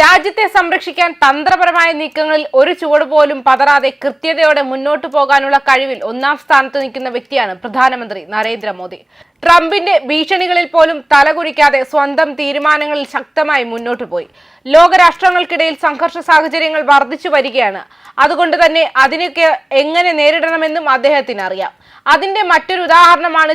രാജ്യത്തെ സംരക്ഷിക്കാൻ തന്ത്രപരമായ നീക്കങ്ങളിൽ ഒരു ചുവട് പോലും പതറാതെ കൃത്യതയോടെ മുന്നോട്ടു പോകാനുള്ള കഴിവിൽ ഒന്നാം സ്ഥാനത്ത് നിൽക്കുന്ന വ്യക്തിയാണ് പ്രധാനമന്ത്രി നരേന്ദ്രമോദി. ട്രംപിന്റെ ഭീഷണികളിൽ പോലും തലകുനിക്കാതെ സ്വന്തം തീരുമാനങ്ങളിൽ ശക്തമായി മുന്നോട്ടു പോയി. ലോകരാഷ്ട്രങ്ങൾക്കിടയിൽ സംഘർഷ സാഹചര്യങ്ങൾ വർദ്ധിച്ചു വരികയാണ്. അതുകൊണ്ട് തന്നെ അതിനൊക്കെ എങ്ങനെ നേരിടണമെന്നും അദ്ദേഹത്തിന് അറിയാം അതിന്റെ മറ്റൊരു ഉദാഹരണമാണ്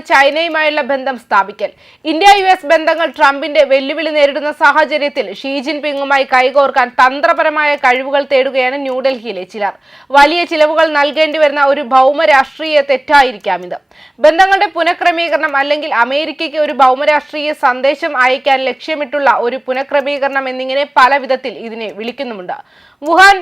ചൈനയുമായുള്ള ബന്ധം സ്ഥാപിക്കൽ. ഇന്ത്യ യു എസ് ബന്ധങ്ങൾ ട്രംപിന്റെ വെല്ലുവിളി നേരിടുന്ന സാഹചര്യത്തിൽ ഷീ ജിൻപിങ്ങുമായി കൈകോർക്കാൻ തന്ത്രപരമായ കഴിവുകൾ തേടുകയാണ് ന്യൂഡൽഹിയിലെ ചിലർ. വലിയ ചിലവുകൾ നൽകേണ്ടി വരുന്ന ഒരു ഭൗമ രാഷ്ട്രീയ തെറ്റായിരിക്കാം ഇത്. ബന്ധങ്ങളുടെ പുനഃക്രമീകരണം അല്ലെങ്കിൽ അമേരിക്കയ്ക്ക് ഒരു ഭൗമരാഷ്ട്രീയ സന്ദേശം അയക്കാൻ ലക്ഷ്യമിട്ടുള്ള ഒരു പുനഃക്രമീകരണം എന്നിങ്ങനെ പല വിധത്തിൽ ഇതിനെ വിളിക്കുന്നുമുണ്ട്. വുഹാൻ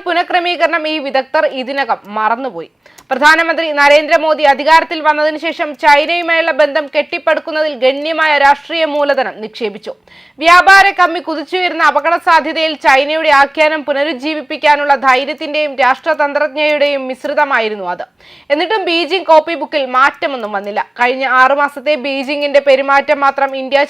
പുനഃക്രമീകരണം ഈ വിദഗ്ധർ ഇതിനകം മറന്നുപോയി. പ്രധാനമന്ത്രി നരേന്ദ്രമോദി അധികാരത്തിൽ വന്നതിനു ശേഷം ചൈനയുമായുള്ള ബന്ധം കെട്ടിപ്പടുക്കുന്നതിൽ ഗണ്യമായ രാഷ്ട്രീയ മൂലധനം നിക്ഷേപിച്ചു. വ്യാപാര കമ്മി കുതിച്ചുയരുന്ന അപകട സാധ്യതയിൽ ചൈനയുടെ ആഖ്യാനം പുനരുജ്ജീവിപ്പിക്കാനുള്ള ധൈര്യത്തിന്റെയും രാഷ്ട്രതന്ത്രജ്ഞയുടെയും മിശ്രിതമായിരുന്നു അത്. എന്നിട്ടും ബീജിംഗ് കോപ്പി ബുക്കിൽ മാറ്റമൊന്നും വന്നില്ല. കഴിഞ്ഞ ആറുമാസത്തെ ബീജിംഗിന്റെ പെരുമാറ്റം മാത്രം ഇന്ത്യ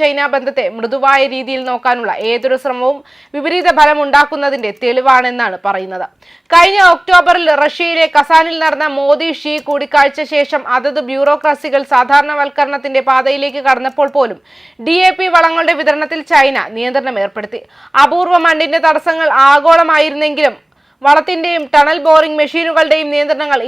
ചൈന ബന്ധത്തെ മൃദുവായ രീതിയിൽ നോക്കാനുള്ള ഏതൊരു ശ്രമവും വിപരീത ഫലം ഉണ്ടാക്കുന്നതിന്റെ തെളിവാണെന്നാണ് പറയുന്നത്. കഴിഞ്ഞ ഒക്ടോബറിൽ റഷ്യയിലെ കസാനിൽ നടന്ന മോദി ഷീ കൂടിക്കാഴ്ച ശേഷം അതത് ബ്യൂറോക്രസികൾ സാധാരണവൽക്കരണത്തിന്റെ പാതയിലേക്ക് കടന്നപ്പോൾ പോലും ഡി എ പി വളങ്ങളുടെ വിതരണത്തിൽ ചൈന നിയന്ത്രണം ഏർപ്പെടുത്തി. അപൂർവ മണ്ണിന്റെ തടസ്സങ്ങൾ ആഗോളമായിരുന്നെങ്കിലും വളത്തിന്റെയും ടണൽ ബോറിംഗ് മെഷീനുകളുടെയും നിയന്ത്രണങ്ങൾ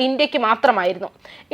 ഇന്ത്യയ്ക്ക് മാത്രമായിരുന്നു.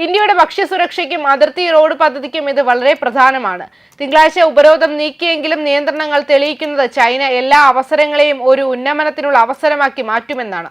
ഇന്ത്യയുടെ ഭക്ഷ്യസുരക്ഷയ്ക്കും അതിർത്തി റോഡ് പദ്ധതിക്കും ഇത് വളരെ പ്രധാനമാണ്. തിങ്കളാഴ്ച ഉപരോധം നീക്കിയെങ്കിലും നിയന്ത്രണങ്ങൾ തെളിയിക്കുന്നത് ചൈന എല്ലാ അവസരങ്ങളെയും ഒരു ഉന്നമനത്തിനുള്ള അവസരമാക്കി മാറ്റുമെന്നാണ്.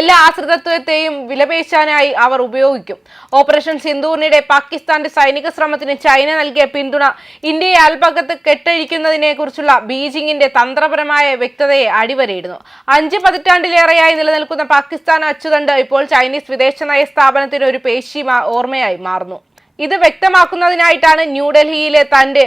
എല്ലാ ആശ്രിതത്വത്തെയും വിലപേശാനായി അവർ ഉപയോഗിക്കും. ഓപ്പറേഷൻ സിന്ദൂറിനിടെ പാകിസ്ഥാന്റെ സൈനിക ശ്രമത്തിന് ചൈന നൽകിയ പിന്തുണ ഇന്ത്യയെ അൽപകത്ത് കെട്ടഴിക്കുന്നതിനെ കുറിച്ചുള്ള ബീജിംഗിന്റെ തന്ത്രപരമായ വ്യക്തതയെ അടിവരയിടുന്നു. അഞ്ച് പതിറ്റാണ്ടിലേറെയായി നിലനിൽക്കുന്ന പാകിസ്ഥാൻ അച്ചുതണ്ട് ഇപ്പോൾ ചൈനീസ് വിദേശ നയ സ്ഥാപനത്തിന് ഒരു പേശി ഓർമ്മയായി മാറുന്നു. ഇത് വ്യക്തമാക്കുന്നതിനായിട്ടാണ് ന്യൂഡൽഹിയിലെ തന്റെ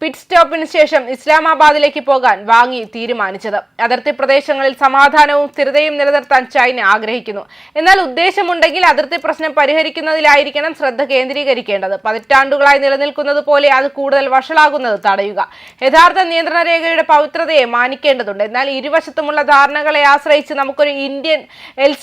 പിറ്റ് സ്റ്റോപ്പിന് ശേഷം ഇസ്ലാമാബാദിലേക്ക് പോകാൻ വാങ്ങി തീരുമാനിച്ചത്. അതിർത്തി പ്രദേശങ്ങളിൽ സമാധാനവും സ്ഥിരതയും നിലനിർത്താൻ ചൈന ആഗ്രഹിക്കുന്നു. എന്നാൽ ഉദ്ദേശമുണ്ടെങ്കിൽ അതിർത്തി പ്രശ്നം പരിഹരിക്കുന്നതിലായിരിക്കണം ശ്രദ്ധ കേന്ദ്രീകരിക്കേണ്ടത്. പതിറ്റാണ്ടുകളായി നിലനിൽക്കുന്നത് പോലെ അത് കൂടുതൽ വഷളാകുന്നത് തടയുക. യഥാർത്ഥ നിയന്ത്രണ രേഖയുടെ പവിത്രതയെ മാനിക്കേണ്ടതുണ്ട്. എന്നാൽ ഇരുവശത്തുമുള്ള ധാരണകളെ ആശ്രയിച്ച് നമുക്കൊരു ഇന്ത്യൻ എൽ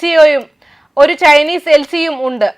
ഒരു ചൈനീസ് എൽ ഉണ്ട്.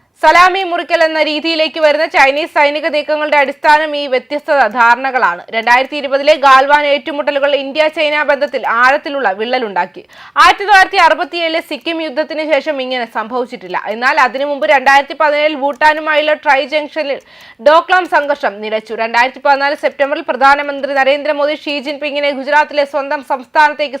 സലാമി മുറിക്കൽ എന്ന രീതിയിലേക്ക് വരുന്ന ചൈനീസ് സൈനിക നീക്കങ്ങളുടെ അടിസ്ഥാനം ഈ വ്യത്യസ്ത ധാരണകളാണ്. രണ്ടായിരത്തി ഇരുപതിലെ ഗാൽവാൻ ഏറ്റുമുട്ടലുകൾ ഇന്ത്യ ചൈന ബന്ധത്തിൽ ആഴത്തിലുള്ള വിള്ളലുണ്ടാക്കി. ആയിരത്തി തൊള്ളായിരത്തി അറുപത്തിയേഴിലെ സിക്കിം യുദ്ധത്തിന് ശേഷം ഇങ്ങനെ സംഭവിച്ചിട്ടില്ല. എന്നാൽ അതിനു മുമ്പ് രണ്ടായിരത്തി പതിനേഴിൽ ഭൂട്ടാനുമായുള്ള ട്രൈ ജംഗ്ഷനിൽ ഡോക്ലാം സംഘർഷം നിലച്ചു. രണ്ടായിരത്തി പതിനാല് സെപ്റ്റംബറിൽ പ്രധാനമന്ത്രി നരേന്ദ്രമോദി ഷീ ജിൻപിങ്ങിനെ ഗുജറാത്തിലെ സ്വന്തം സംസ്ഥാനത്തേക്ക്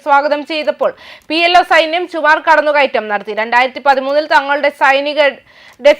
സ്വാഗതം ചെയ്തപ്പോൾ പി എൽ ഒ സൈന്യം ചുമാർ കടന്നുകയറ്റം നടത്തി. രണ്ടായിരത്തി പതിമൂന്നിൽ തങ്ങളുടെ സൈനിക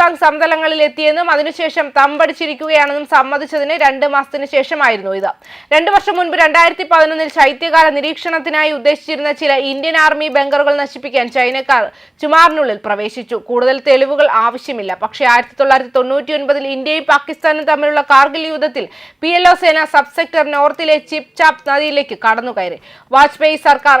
ഡെറ്റ്സാങ് സമതലങ്ങളിൽ എത്തിയെന്നും അതിനുശേഷം തമ്പടിച്ചിരിക്കുകയാണെന്നും സമ്മതിച്ചതിന് രണ്ട് മാസത്തിന് ശേഷമായിരുന്നു ഇത്. രണ്ടു വർഷം മുൻപ് രണ്ടായിരത്തി പതിനൊന്നിൽ ശൈത്യകാല നിരീക്ഷണത്തിനായി ഉദ്ദേശിച്ചിരുന്ന ചില ഇന്ത്യൻ ആർമി ബങ്കറുകൾ നശിപ്പിക്കാൻ ചൈനക്കാർ ചുമാറിനുള്ളിൽ പ്രവേശിച്ചു. കൂടുതൽ തെളിവുകൾ ആവശ്യമില്ല. പക്ഷേ ആയിരത്തി തൊള്ളായിരത്തി തൊണ്ണൂറ്റി ഒൻപതിൽ ഇന്ത്യയും പാകിസ്ഥാനും തമ്മിലുള്ള കാർഗിൽ യുദ്ധത്തിൽ പി സേന സബ് സെക്ടർ നോർത്തിലെ ചിപ് ചാപ് നദിയിലേക്ക് കടന്നുകയറി. വാജ്പേയി സർക്കാർ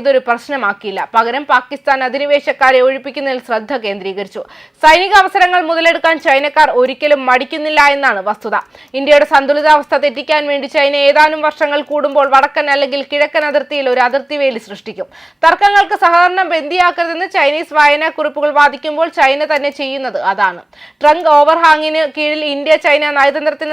ഇതൊരു പ്രശ്നമാക്കിയില്ല. പകരം പാകിസ്ഥാൻ അധിനിവേശക്കാരെ ഒഴിപ്പിക്കുന്നതിൽ ശ്രദ്ധ കേന്ദ്രീകരിച്ചു. സൈനിക അവസരങ്ങൾ മുതലെടുക്കാൻ ചൈനക്കാർ ഒരിക്കലും മടിക്കുന്നില്ല എന്നാണ് വസ്തുത. ഇന്ത്യയുടെ സന്തുലിതാവസ്ഥ തെറ്റിക്കാൻ വേണ്ടി ചൈന ഏതാനും വർഷങ്ങൾ കൂടുമ്പോൾ വടക്കൻ അല്ലെങ്കിൽ കിഴക്കൻ അതിർത്തിയിൽ ഒരു അതിർത്തി വേലി സൃഷ്ടിക്കും. തർക്കങ്ങൾക്ക് സഹകരണം ബന്ദിയാക്കരുതെന്ന് ചൈനീസ് വായനാക്കുറിപ്പുകൾ വാദിക്കുമ്പോൾ ചൈന തന്നെ ചെയ്യുന്നത് അതാണ്. ട്രങ്ക് ഓവർഹാങ്ങിന് കീഴിൽ ഇന്ത്യ ചൈന നയതന്ത്രത്തിന്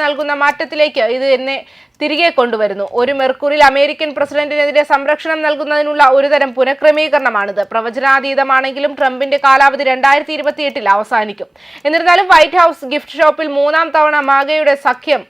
നൽകുന്ന മാറ്റത്തിലേക്ക് ഇത് എന്നെ തിരികെ കൊണ്ടുവരുന്നു. ഒരു മെർക്കുറിൽ അമേരിക്കൻ പ്രസിഡന്റിനെതിരെ സംരക്ഷണം നൽകുന്നതിനുള്ള ഒരുതരം പുനഃക്രമീകരണമാണിത്. പ്രവചനാതീതമാണെങ്കിലും ട്രംപിന്റെ കാലാവധി രണ്ടായിരത്തി ഇരുപത്തിയെട്ടിൽ അവസാനിക്കും. എന്നിരുന്നാലും വൈറ്റ് ഹൗസ് ഗിഫ്റ്റ് ഷോപ്പിൽ മൂന്നാം തവണ മാഗയുടെ സഖ്യം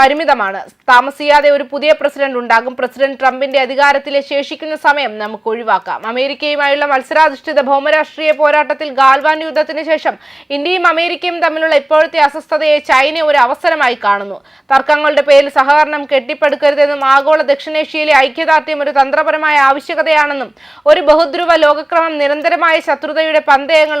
പരിമിതമാണ്. താമസിയാതെ ഒരു പുതിയ പ്രസിഡന്റ് ഉണ്ടാകും. പ്രസിഡന്റ് ട്രംപിന്റെ അധികാരത്തിലെ ശേഷിക്കുന്ന സമയം നമുക്ക് ഒഴിവാക്കാം. അമേരിക്കയുമായുള്ള മത്സരാധിഷ്ഠിത ഭൗമരാഷ്ട്രീയ പോരാട്ടത്തിൽ ഗാൽവാൻ യുദ്ധത്തിന് ശേഷം ഇന്ത്യയും അമേരിക്കയും തമ്മിലുള്ള ഇപ്പോഴത്തെ അസ്വസ്ഥതയെ ചൈന ഒരു അവസരമായി കാണുന്നു. തർക്കങ്ങളുടെ പേരിൽ സഹകരണം കെട്ടിപ്പടുക്കരുതെന്നും ആഗോള ദക്ഷിണേഷ്യയിലെ ഐക്യദാർഢ്യം ഒരു തന്ത്രപരമായ ആവശ്യകതയാണെന്നും ഒരു ബഹുദ്രുവ ലോകക്രമം നിരന്തരമായ ശത്രുതയുടെ പന്തയങ്ങൾ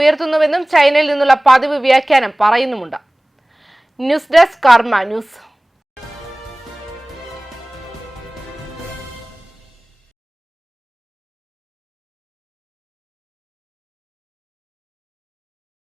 ഉയർത്തുന്നുവെന്നും ചൈനയിൽ നിന്നുള്ള പതിവ് വ്യാഖ്യാനം പറയുന്നുമുണ്ട്. News desk Karma news.